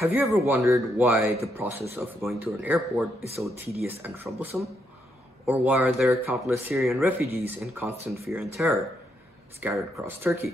Have you ever wondered why the process of going to an airport is so tedious and troublesome? Or why are there countless Syrian refugees in constant fear and terror scattered across Turkey?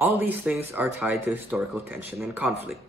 All these things are tied to historical tension and conflict.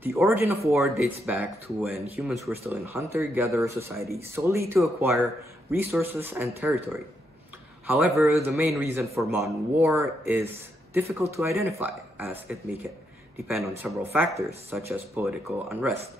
The origin of war dates back to when humans were still in hunter-gatherer society solely to acquire resources and territory. However, the main reason for modern war is difficult to identify as it may depend on several factors such as political unrest.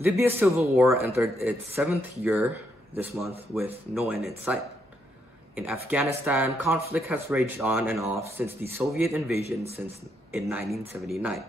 Libya's civil war entered its seventh year this month with no end in sight. In Afghanistan, conflict has raged on and off since the Soviet invasion since in 1979.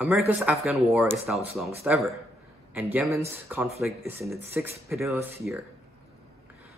America's Afghan war is now its longest ever, and Yemen's conflict is in its sixth pitiless year.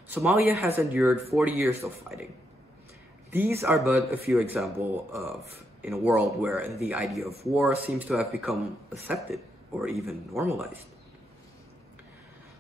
Somalia has endured 40 years of fighting. These are but a few examples of in a world where the idea of war seems to have become accepted or even normalized.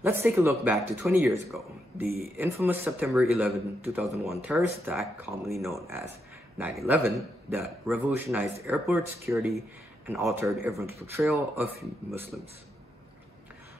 Let's take a look back to 20 years ago, the infamous September 11, 2001 terrorist attack, commonly known as 9-11, that revolutionized airport security and altered everyone's portrayal of Muslims.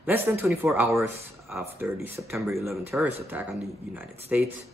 Less than 24 hours after the September 11 terrorist attack on the United States,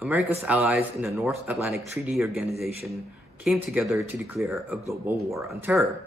America's allies in the North Atlantic Treaty Organization came together to declare a global war on terror.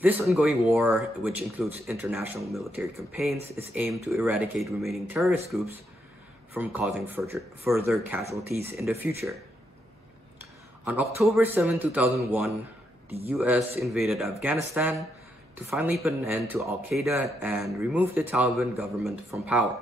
This ongoing war, which includes international military campaigns, is aimed to eradicate remaining terrorist groups from causing further, casualties in the future. On October 7, 2001, the US invaded Afghanistan to finally put an end to Al Qaeda and remove the Taliban government from power.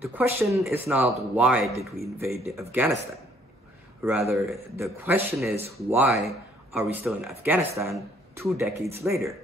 The question is not why did we invade Afghanistan? Rather, the question is why are we still in Afghanistan two decades later?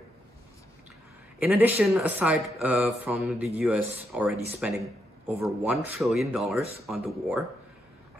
In addition, aside uh, from the US already spending over $1 trillion on the war,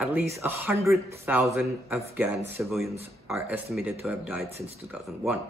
at least 100,000 Afghan civilians are estimated to have died since 2001.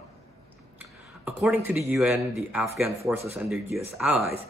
According to the UN, the Afghan forces and their US allies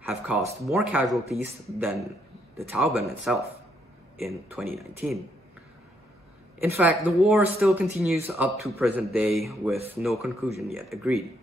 have caused more casualties than the Taliban itself in 2019. In fact, the war still continues up to present day with no conclusion yet agreed.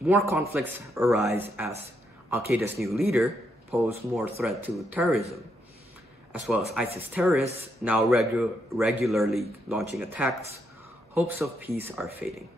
More conflicts arise as Al-Qaeda's new leader pose more threat to terrorism, as well as ISIS terrorists now regu regularly launching attacks. Hopes of peace are fading.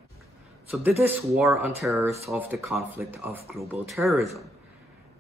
So did this war on terror solve the conflict of global terrorism?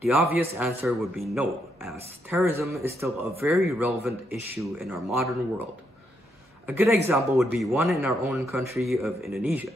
The obvious answer would be no, as terrorism is still a very relevant issue in our modern world. A good example would be one in our own country of Indonesia.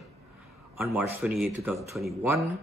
On March 28, 2021,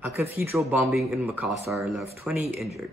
a cathedral bombing in Makassar left 20 injured.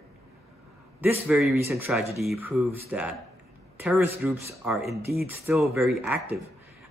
This very recent tragedy proves that terrorist groups are indeed still very active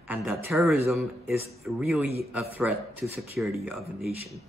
and that terrorism is really a threat to security of a nation.